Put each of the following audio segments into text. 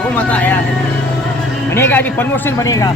वो मजा आया है बनेगा अभी प्रमोशन बनेगा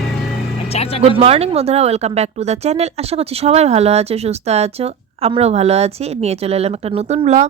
चार चार গুড মর্নিং বন্ধুরা welcome back to the channel আশা করছি সবাই ভালো আছো সুস্থ আছো আমরাও ভালো আছি। নিয়ে চলে এলাম একটা নতুন ব্লগ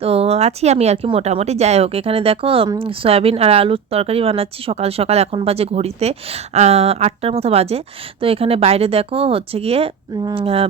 তো আছি আমি আর কি মোটামুটি। যাই হোক, এখানে দেখো সয়াবিন আর আলুর তরকারি বানাচ্ছি সকাল সকাল। এখন বাজে ঘড়িতে আটটার মতো বাজে। তো এখানে বাইরে দেখো, হচ্ছে গিয়ে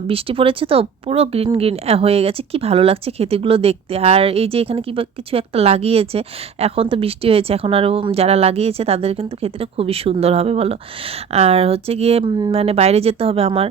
বৃষ্টি পড়েছে তো, পুরো গ্রিন গ্রিন হয়ে গেছে। কি ভালো লাগছে খেতেগুলো দেখতে। আর এই যে এখানে কি কিছু একটা লাগিয়েছে, এখন তো বৃষ্টি হয়েছে। এখন আরও যারা লাগিয়েছে, তাদের কিন্তু খেতেটা খুবই সুন্দর হবে, বলো। আর হচ্ছে গিয়ে মানে বাইরে যেতে হবে আমার।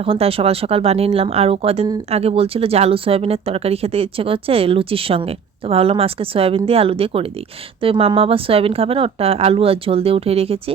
এখন তাই সকাল সকাল বানিয়ে নিলাম। আরও কদিন আগে বলছিল যে আলু সয়াবিনের তরকারি খেতে ইচ্ছে করছে লুচির সঙ্গে। তো ভাবলাম আজকে সয়াবিন দিয়ে আলু দিয়ে করে দিই। তো মাম্মা আবার সয়াবিন খাবে না ওটা আলু আর ঝোল দিয়ে উঠে রেখেছি।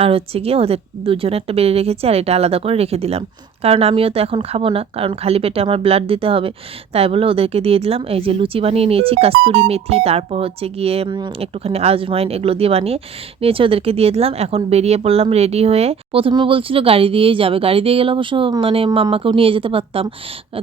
আর হচ্ছে গিয়ে ওদের দুজনেরটা বেড়ে রেখেছি আর এটা আলাদা করে রেখে দিলাম। কারণ আমিও তো এখন খাব না, কারণ খালি পেটে আমার ব্লাড দিতে হবে। তাই বলে ওদেরকে দিয়ে দিলাম, এই যে লুচি বানিয়ে নিয়েছি, কাস্তুরি মেথি, তারপর হচ্ছে গিয়ে একটুখানি আজমাইন এগুলো দিয়ে বানিয়ে নিয়েছে, ওদেরকে দিয়ে দিলাম। এখন বেরিয়ে পড়লাম রেডি হয়ে। প্রথমে বলছিল গাড়ি দিয়েই যাবে। গাড়ি দিয়ে গেলে অবশ্য মানে মাম্মাকেও নিয়ে যেতে পারতাম।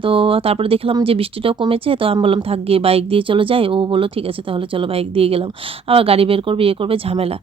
তো তারপরে দেখলাম যে বৃষ্টিটাও কমেছে, তো আমি বললাম থাক গিয়ে বাইক দিয়ে চলো যাই। ও বলল ঠিক আছে তাহলে চলো বাইক দিয়ে গেলাম। আবার গাড়ি বের করবে ইয়ে করবে ঝামেলা।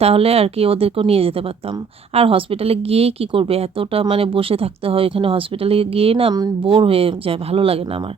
তাহলে আর কি ওদেরকেও নিয়ে যেতে পারতাম। আর হসপিটালে গিয়েই কি করবে? এতটা মানে বসে থাকতে হয় এখানে হসপিটালে গিয়ে না বোর হয়ে যায় ভালো লাগে না আমার।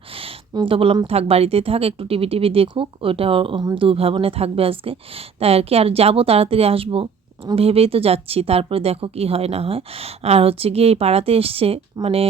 তো বললাম থাক বাড়িতেই থাক একটু টিভি টিভি দেখুক ওইটা উম, দুই ভাবনে থাকবে আজকে। তাই আর কি আর যাব তাড়াতাড়ি আসব। ভেবেই তো যাচ্ছি তারপরে দেখো কি হয় না হয়। আর হচ্ছে গিয়ে এই পাড়াতে এসছে মানে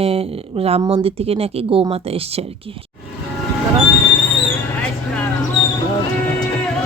রাম মন্দির থেকে নাকি গৌমাতা এসছে আর কি।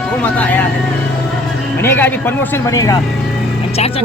वो मज़ा आया है। बनेगा अभी प्रमोशन बनेगा।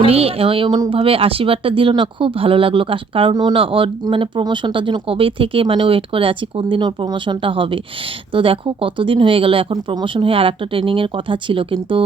উনি এমনভাবে আশীর্বাদটা দিল না খুব ভালো লাগল। কারণ ও না ওর মানে প্রমোশনটার জন্য কবেই থেকে মানে ওয়েট করে আছি কোন দিন ওর প্রমোশনটা হবে? তো দেখো কতদিন হয়ে গেল এখন প্রমোশন হয়ে আর একটা ট্রেনিংয়ের কথা ছিল কিন্তু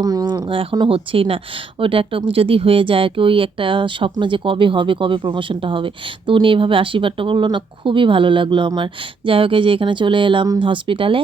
এখনও হচ্ছেই না। ওইটা একটা যদি হয়ে যায় আর কি ওই একটা স্বপ্ন যে কবে হবে কবে প্রমোশনটা হবে? তো উনি এইভাবে আশীর্বাদটা করল না খুবই ভালো লাগল আমার। যাই হোক এই যে এখানে চলে এলাম হসপিটালে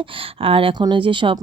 আর এখন ওই যে সব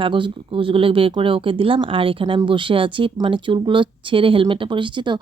কাগজ কুগজগুলো বের করে ওকে দিলাম আর এখানে আমি বসে আছি। মানে চুলগুলো ছেড়ে হেলমেটটা পরে এসেছি তো,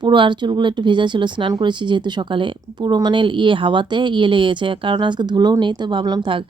পুরো আর চুলগুলো একটু ভেজা ছিল, স্নান করেছি যেহেতু সকালে। পুরো মানে ইয়ে হাওয়াতে ইয়ে লেগেছে কারণ আজকে ধুলোও নেই, তো ভাবলাম থাক,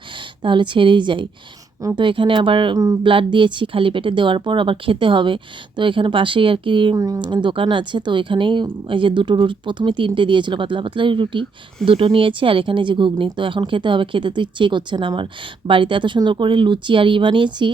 তাহলে ছেড়েই যাই। তো এখানে আবার ব্লাড দিয়েছি খালি পেটে দেওয়ার পর আবার খেতে হবে। তো এখানে পাশেই আর কি দোকান আছে। তো এখানেই এই যে দুটো রুটি, প্রথমে তিনটে দিয়েছিল, পাতলা পাতলা রুটি, দুটো নিয়েছি আর এখানে যে ঘুগনি। তো এখন খেতে হবে, খেতে তো ইচ্ছেই করছে না আমার। বাড়িতে এত সুন্দর করে লুচি আর ই বানিয়েছি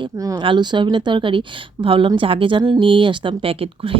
আলু সয়াবিনের তরকারি। ভাবলাম যে আগে জানলে নিয়েই আসতাম প্যাকেট করে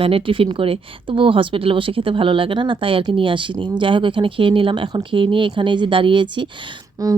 মানে টিফিন করে। তবু হসপিটালে বসে খেতে ভালো লাগে না না তাই আর কি নিয়ে আসিনি। যাই হোক, এখানে খেয়ে নিলাম। এখন খেয়ে নিয়ে এখানে যে দাঁড়িয়েছি।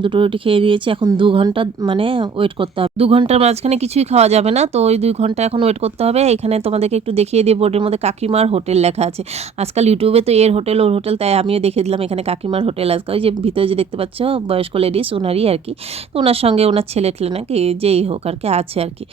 দুটো রুটি খেয়ে দিয়েছি। এখন দু ঘণ্টা মানে ওয়েট করতে হবে। দু ঘণ্টার মাঝখানে কিছুই খাওয়া যাবে না, তো ওই দুই ঘণ্টা এখন ওয়েট করতে হবে। এখানে তোমাদেরকে একটু দেখিয়ে দিয়ে বোর্ডের মধ্যে কাকিমার হোটেল লেখা আছে। আজকাল ইউটিউবে তো এর হোটেল, ওর হোটেল, তাই আমিও দেখে দিলাম এখানে কাকিমার হোটেল আজকাল ওই যে ভিতরে যে দেখতে পাচ্ছ, বয়স্ক লেডিস ওনারই আর কি। তো ওনার সঙ্গে ওনার ছেলে ঠেলে নাকি, যেই হোক আর কি, আছে আর কি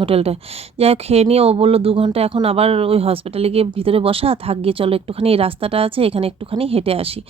হোটেলটা। যাই হোক, খেয়ে নিয়ে ও বলল, দু ঘণ্টা এখন আবার ওই হসপিটালে গিয়ে ভিতরে বসা, থাক, গিয়ে চলো, একটুখানি এই রাস্তাটা আছে, এখানে একটুখানি হেঁটে আসি।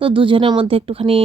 তো দুজনের মধ্যে একটুখানি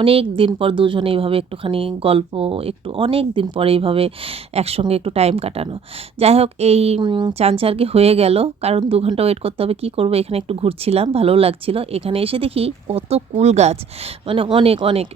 অনেক দিন পর দুজনে এইভাবে একটুখানি গল্প একটু অনেক দিন পরে এইভাবে একসঙ্গে একটু টাইম কাটানো। যাই হোক এই উম, চাঞ্চা হয়ে গেল। কারণ দু ঘণ্টা ওয়েট করতে হবে কী করব? এখানে একটু ঘুরছিলাম ভালো লাগছিল। এখানে এসে দেখি কত কুল গাছ মানে অনেক অনেক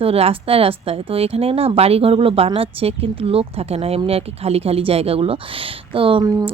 তো রাস্তায় রাস্তায়। তো এখানে না বাড়ি ঘরগুলো বানাচ্ছে কিন্তু লোক থাকে না এমনি আর কি খালি খালি জায়গাগুলো। তো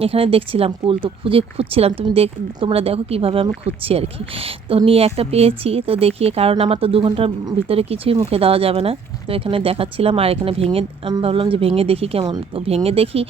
এখানে দেখছিলাম কুল তো খুঁজে খুঁজছিলাম তুমি দেখ তোমরা দেখো কীভাবে আমি খুঁজছি আর কি। তো নিয়ে একটা পেয়েছি তো দেখিয়ে কারণ আমার তো দু ঘণ্টার ভিতরে কিছুই মুখে দেওয়া যাবে না। তো এখানে দেখাচ্ছিলাম আর এখানে ভেঙে, আমি ভাবলাম যে ভেঙে দেখি কেমন। তো ভেঙে দেখি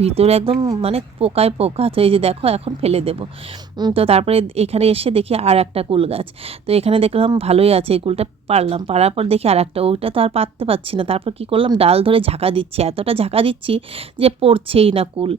ভিতরে একদম মানে পোকায় পোকা। তো এই যে দেখো, এখন ফেলে দেবো। তো তারপরে এখানে এসে দেখি আর একটা কুল গাছ। তো এখানে দেখলাম ভালোই আছে এই কুলটা, পারলাম। পারার পর দেখি আর একটা, ওইটা তো আর পারতে পারছি না। তারপর কি করলাম, ডাল ধরে ঝাঁকা দিচ্ছি। এতটা ঝাঁকা দিচ্ছি যে পড়ছেই না কুল।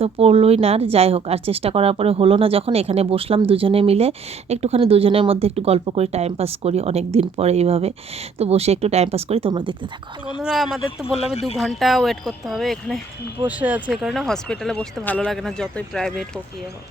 তো পড়লোই না, আর যাই হোক, আর চেষ্টা করার পরে হলো না যখন। এখানে বসলাম দুজনে মিলে। একটুখানি দুজনের মধ্যে একটু গল্প করে টাইম পাস করি অনেক দিন পরে এইভাবে। তো বসে একটু টাইম পাস করি, তোমরা দেখতে থাকো। বন্ধুরা, আমাদের তো বললাম দু ঘণ্টা ওয়েট করতে হবে। এখানে বসে আছে কারণে হসপিটালে বসতে ভালো লাগে না, যতই প্রাইভেট হোক ইয়ে হোক।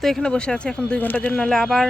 তো এখানে বসে আছে এখন দুই ঘণ্টার জন্য, নাহলে আবার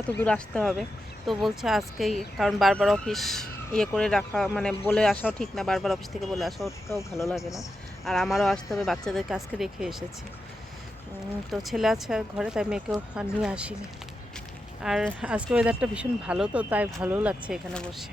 এত দূর আসতে হবে। তো বলছে আজকেই, কারণ বারবার অফিস ইয়ে করে রাখা মানে বলে আসাও ঠিক না, বারবার অফিস থেকে বলে আসাটাও ভালো লাগে না। আর আমারও আসতে হবে, বাচ্চাদেরকে আজকে রেখে এসেছি। তো ছেলে আছে ঘরে, তাই মেয়েকেও আর নিয়ে আসিনি। আর আজকে ওয়েদারটা ভীষণ ভালো তো, তাই ভালো লাগছে এখানে বসে।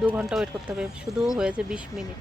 দু ঘণ্টা ওয়েট করতে হবে, শুধু হয়েছে বিশ মিনিট।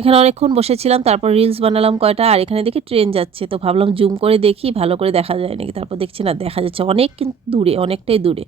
এখানে অনেকক্ষণ বসেছিলাম, তারপর রিলস বানালাম কয়টা, আর এখানে দেখি ট্রেন যাচ্ছে, তো ভাবলাম জুম করে দেখি, ভালো করে দেখা যায় নাকি, তারপর দেখছি না, দেখা যাচ্ছে অনেক কিন্তু দূরে, অনেকটাই দূরে।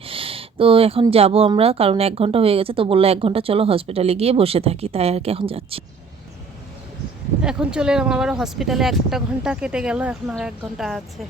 তো এখন যাব আমরা, কারণ এক ঘণ্টা হয়ে গেছে, তো বলল এক ঘণ্টা চলো হসপিটালে গিয়ে বসে থাকি, তাই আর কি এখন যাচ্ছি। এখন চলে এলাম আবার হসপিটালে একটা ঘণ্টা কেটে গেল, এখন আর এক ঘণ্টা আছে।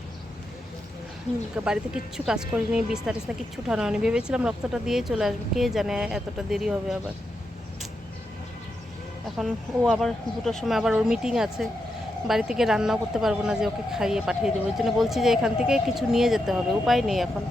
বাড়িতে কিচ্ছু কাজ করিনি বিস্তার টিস্তা কিচ্ছু ঠানো হয়নি। ভেবেছিলাম রক্তটা দিয়েই চলে আসবে, কে জানে এতটা দেরি হবে আবার। এখন ও আবার দুটোর সময় আবার ওর মিটিং আছে, বাড়ি থেকে রান্নাও করতে পারব না যে ওকে খাইয়ে পাঠিয়ে দেবো। ওই জন্য বলছি যে এখান থেকে কিছু নিয়ে যেতে হবে, উপায় নেই এখন।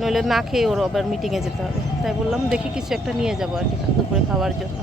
নইলে না খেয়ে ওর আবার মিটিংয়ে যেতে হবে। তাই বললাম, দেখি কিছু একটা নিয়ে যাব আর কি দুপুরে খাওয়ার জন্য।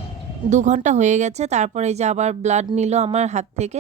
দু ঘণ্টা হয়ে গেছে, তারপরে যে আবার ব্লাড নিল আমার হাত থেকে।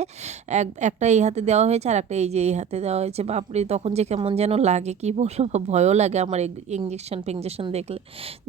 এক, একটা এই হাতে দেওয়া হয়েছে আর একটা এই যে এই হাতে দেওয়া হয়েছে। বাপরে, তখন যে কেমন যেন লাগে, কি বলব? ভয়ও লাগে আমার ইঞ্জেকশন ফিঞ্জেকশন দেখলে।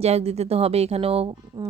যাই হোক, দিতে তো হবে এখানেও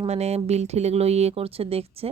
মানে বিল ঠিল এগুলো ইয়ে করছে, দেখছে।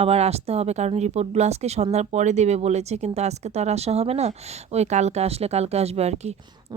আবার আসতে হবে, কারণ রিপোর্টগুলো আজকে সন্ধ্যার পরে দেবে বলেছে, কিন্তু আজকে তো আর আসা হবে না। ওই কালকে আসলে, কালকে আসবে আর কি।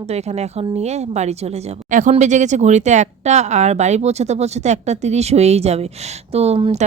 তো এখানে এখন নিয়ে বাড়ি চলে যাব। এখন বেজে গেছে ঘড়িতে একটা, আর বাড়ি পৌঁছাতে পৌঁছাতে একটা তিরিশ হয়েই যাবে। তো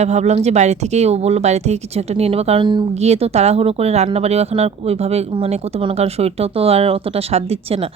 তাই ভাবলাম যে বাড়ি থেকেই ও বলল বাড়ি থেকে কিছু একটা নিয়ে নেব। কারণ গিয়ে তো তাড়াহুড়ো করে রান্না বাড়িও এখন আর ওইভাবে মানে করতে পারব না, কারণ শরীরটাও তো আর অতটা স্বাদ দিচ্ছে না।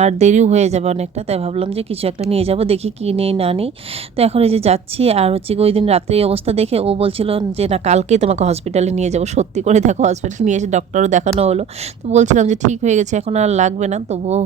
আর দেরিও হয়ে যাবে অনেকটা, তাই ভাবলাম যে কিছু একটা নিয়ে যাব, দেখি কী নেই, না নেই। তো এখন এই যে যাচ্ছি, আর হচ্ছে ওই দিন রাত্রে এই অবস্থা দেখে ও বলছিল যে, না কালকেই তোমাকে হসপিটালে নিয়ে যাব। সত্যি করে দেখো হসপিটালে নিয়ে এসে ডক্টরও দেখানো হলো। তো বলছিলাম যে, ঠিক হয়ে গেছে, এখন আর লাগবে না। তবুও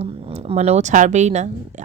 মানে ও ছাড়বেই না,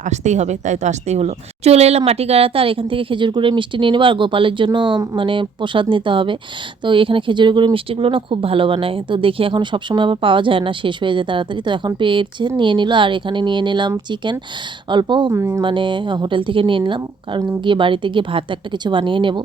আসতেই হবে, তাই তো আসতেই হলো। চলে এলাম মাটি গাড়াতে আর এখান থেকে খেজুর গুড়ের মিষ্টি নিয়ে নেব, আর গোপালের জন্য মানে প্রসাদ নিতে হবে। তো এখানে খেজুরি গুঁড়ো মিষ্টিগুলো না খুব ভালো বানায়। তো দেখি এখন সবসময় আবার পাওয়া যায় না, শেষ হয়ে যায় তাড়াতাড়ি। তো এখন পেয়েছে, নিয়ে নিল আর এখানে নিয়ে নিলাম চিকেন। অল্প মানে হোটেল থেকে নিয়ে নিলাম। কারণ গিয়ে বাড়িতে গিয়ে ভাত একটা কিছু বানিয়ে নেব।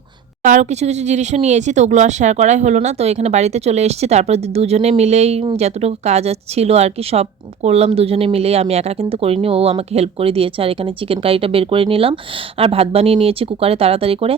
আরও কিছু কিছু জিনিসও নিয়েছি, তো ওগুলো আর শেয়ার করাই হলো না। তো এখানে বাড়িতে চলে এসেছি, তারপর দুজনে মিলেই যতটুকু কাজ ছিল আর কি, সব করলাম, দুজনে মিলেই। আমি একা কিন্তু করিনি, ও আমাকে হেল্প করে দিয়েছে। আর এখানে চিকেন কারিটা বের করে নিলাম, আর ভাত বানিয়ে নিয়েছি কুকারে তাড়াতাড়ি করে।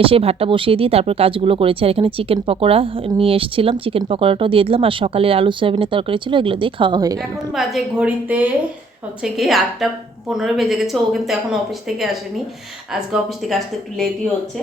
এসে ভাতটা বসিয়ে দিয়ে তারপর কাজগুলো করেছি। আর এখানে চিকেন পকোড়া নিয়ে এসেছিলাম চিকেন পকোড়াটাও দিয়ে দিলাম। আর সকালের আলু, সয়াবিনের তরকারি ছিল, এগুলো দিয়ে খাওয়া হয়ে গেল। এখন বাজে ঘড়িতে হচ্ছে কি, আটটা পনেরো বেজে গেছে, ও কিন্তু এখন অফিস থেকে আসেনি। আজকে অফিস থেকে আসতে একটু লেটই হচ্ছে।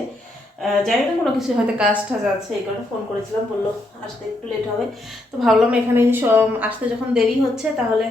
জানি না, কোনো কিছু হয়তো কাজ টাজ আছে, এই কারণে ফোন করেছিলাম, বলল আসতে একটু লেট হবে। তো ভাবলাম এখানে সব আসতে যখন দেরি হচ্ছে, তাহলে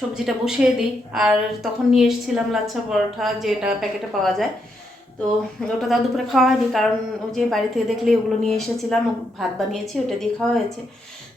সবজিটা বসিয়ে দিই। আর তখন নিয়ে এসেছিলাম লাচ্ছা পরোটা, যেটা প্যাকেটে পাওয়া যায়। তো ওটা তাও দুপুরে খাওয়া হয়নি, কারণ ওই যে বাড়ি থেকে দেখলে ওগুলো নিয়ে এসেছিলাম ভাত বানিয়েছি, ওটা দিয়ে খাওয়া হয়েছে।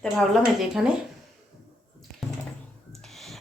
তাই ভাবলাম এই যে এখানে,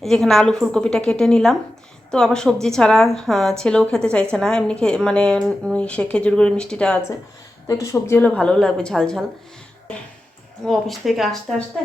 এই যে এখানে আলু ফুলকপিটা কেটে নিলাম। তো আবার সবজি ছাড়া ছেলেও খেতে চাইছে না। এমনি মানে সে খেজুর গুড়ের মিষ্টিটা আছে। তো একটু সবজি হলে ভালোও লাগবে, ঝাল ঝাল। ও অফিস থেকে আসতে আসতে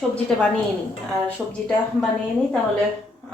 সবজিটা বানিয়ে নিই। আর সবজিটা বানিয়ে নিই, তাহলে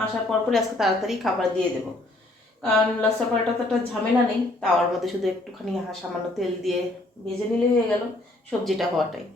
আসার পর পরে আজকে তাড়াতাড়ি খাবার দিয়ে দেবো। কারণ লাচ্চা পরোটা তো একটা ঝামেলা নেই তাওয়ার মধ্যে শুধু একটুখানি সামান্য তেল দিয়ে ভেজে নিলে হয়ে গেল সবজিটা হওয়াটাই।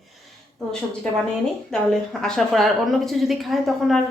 তো সবজিটা বানিয়ে নিই, তাহলে আসার পর আর অন্য কিছু যদি খায়, তখন আর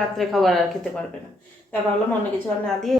রাত্রে খাবার আর খেতে পারবে না। তাই ভাবলাম অন্য কিছু আর না দিয়ে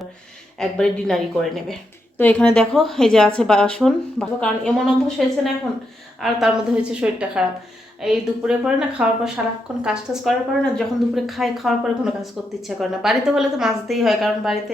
একবারে ডিনারই করে নেবে। তো এখানে দেখো, এই যে আছে বাসন। কারণ এমন অভ্যাস হয়েছে না এখন, আর তার মধ্যে হয়েছে শরীরটা খারাপ। এই দুপুরে পরে না খাওয়ার পর সারাক্ষণ কাজ টাজ করার পরে না যখন দুপুরে খাই, খাওয়ার পরে কোনো কাজ করতে ইচ্ছা করে না। বাড়িতে হলে তো মাজতেই হয়, কারণ বাড়িতে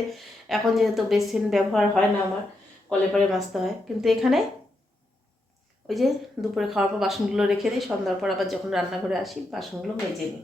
এখন যেহেতু বেসিন ব্যবহার হয় না আমার, কলে পরে মাজতে হয়। কিন্তু এখানে ওই যে দুপুরে খাওয়ার পর বাসনগুলো রেখে দিই, সন্ধ্যার পর আবার যখন রান্নাঘরে আসি, বাসনগুলো মেজে নিই।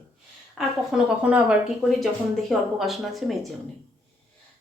আর কখনো কখনো আবার কি করি, যখন দেখি অল্প বাসন আছে, মেজেও নিই।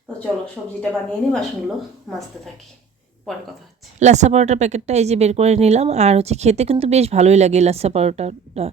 তো চলো, সবজিটা বানিয়ে নিই, বাসনগুলো মাজতে থাকি। পরে কথা হচ্ছে। লাচ্ছা পরোটার প্যাকেটটা এই যে বের করে নিলাম, আর হচ্ছে খেতে কিন্তু বেশ ভালোই লাগে লাচ্ছা পরোটাটা।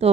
তো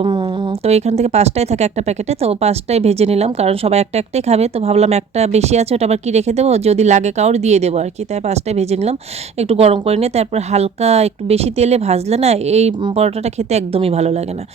তো এখান থেকে পাঁচটাই থাকে একটা প্যাকেটে, তো পাঁচটাই ভেজে নিলাম, কারণ সবাই একটা একটাই খাবে, তো ভাবলাম একটা বেশি আছে ওটা আবার কি রেখে দেবো, যদি লাগে কাউর দিয়ে দেবো আর কি। তাই পাঁচটাই ভেজে নিলাম, একটু গরম করে নিয়ে, তারপর হালকা একটু বেশি তেলে ভাজলে না, এই পরোটাটা খেতে একদমই ভালো লাগে না।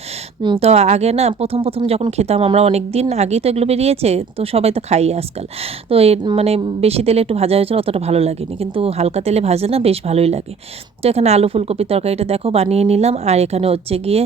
তো আগে না, প্রথম প্রথম যখন খেতাম আমরা অনেক দিন আগেই তো এগুলো বেরিয়েছে, তো সবাই তো খাই আজকাল। তো মানে বেশি তেলে একটু ভাজা হয়েছিল, অতটা ভালো লাগেনি, কিন্তু হালকা তেলে ভাজে না বেশ ভালোই লাগে। তো এখানে আলু ফুলকপির তরকারিটা দেখো বানিয়ে নিলাম। আর এখানে হচ্ছে গিয়ে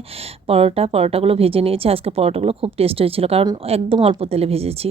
পরোটা, পরোটাগুলো ভেজে নিয়েছি। আজকে পরোটাগুলো খুব টেস্ট হয়েছিল কারণ একদম অল্প তেলে ভেজেছি।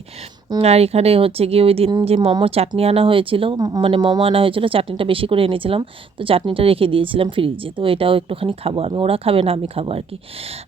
আর এখানে হচ্ছে গিয়ে ওই দিন যে মোমোর চাটনি আনা হয়েছিল মানে মোমো আনা হয়েছিল, চাটনিটা বেশি করে এনেছিলাম। তো চাটনিটা রেখে দিয়েছিলাম ফ্রিজে তো এটাও একটুখানি খাব আমি। ওরা খাবে না আমি খাব আর কি।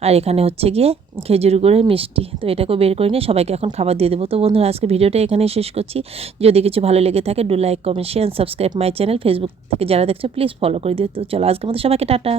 আর এখানে হচ্ছে গিয়ে খেজুর গুড়ের মিষ্টি। তো এটাকেও বের করে নিয়ে সবাইকে এখন খাবার দিয়ে দেবো। তো বন্ধুরা, আজকে ভিডিওটা এখানেই শেষ করছি। যদি কিছু ভালো লেগে থাকে do like comment share subscribe my channel Facebook থেকে যারা দেখছ প্লিজ ফলো করে দিও। তো চলো আজকের মতো সবাইকে টাটা।